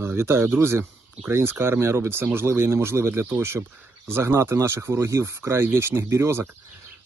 Е, Вітаю, друзі! Українська армія робить все можливе і неможливе для того, щоб загнати наших ворогів в край вічних бірьозок.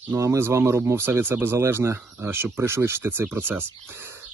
Ну а ми з вами робимо все від себе залежне, е, щоб пришвидшити цей процес.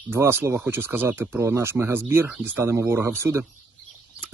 Два слова хочу сказати про наш мегазбір. Дістанемо ворога всюди.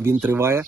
Він триває.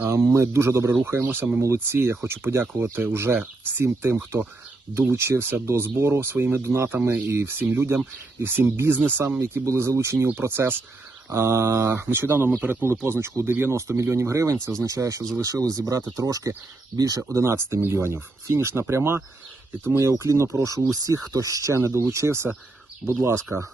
Е, Ми дуже добре рухаємося. Ми молодці. Я хочу подякувати уже всім тим, хто долучився до збору своїми донатами, і всім людям, і всім бізнесам, які були залучені у процес. Нещодавно ми перетнули позначку 90 мільйонів гривень. Це означає, що залишилось зібрати трошки більше 11 мільйонів. Фінішна пряма. І тому я уклінно прошу усіх, хто ще не долучився. Будь ласка,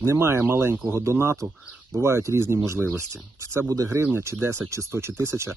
немає маленького донату, бувають різні можливості. Чи це буде гривня, чи 10, чи 100, чи 1000.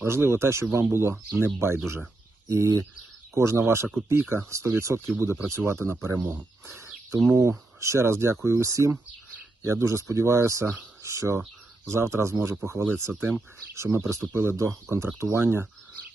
Важливо те, щоб вам було не байдуже. І кожна ваша копійка 100% буде працювати на перемогу. Тому ще раз дякую усім. Я дуже сподіваюся, що завтра зможу похвалитися тим, що ми приступили до контрактування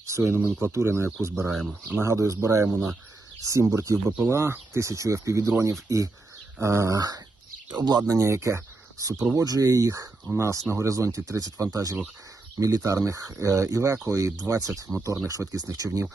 всієї номенклатури, на яку збираємо. Нагадую, збираємо на 7 бортів БПЛА, 1000 FPV-дронів і е, обладнання, яке супроводжує їх. У нас на горизонті 30 вантажівок мілітарних е, Івеко і 20 моторних швидкісних човнів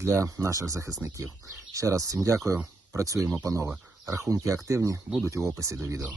для наших захисників. Ще раз всім дякую. Працюємо, панове. Рахунки активні будуть у описі до відео.